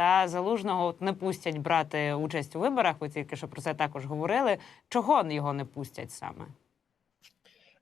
та залужного не пустять брати участь у виборах. Ви тільки що про це також говорили. Чого його не пустять саме?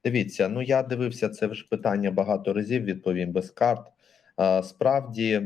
Дивіться, ну я дивився це вже питання багато разів. Відповім без карт. Справді,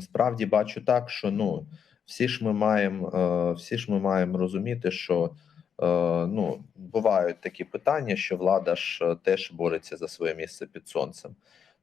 справді бачу так, що ну всі ж ми маємо, е, всі ж ми маємо розуміти, що е, ну бувають такі питання, що влада ж е, теж бореться за своє місце під сонцем.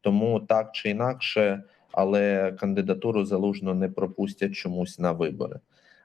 Тому так чи інакше, але кандидатуру залужно не пропустять чомусь на вибори.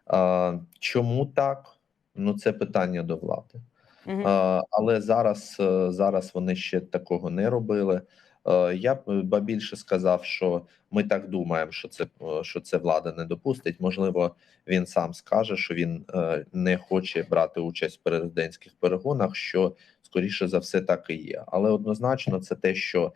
А, Чому так? Ну це питання до влади. Мгм. Е, Але зараз, е, зараз вони ще такого не робили. Е, Я б більше сказав, що ми так думаємо, що це е, що це влада не допустить. Можливо, він сам скаже, що він не хоче брати участь в президентських перегонах, що скоріше за все так і є. Але однозначно, це те, що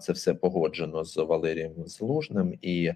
це все погоджено з Валерієм Залужним і.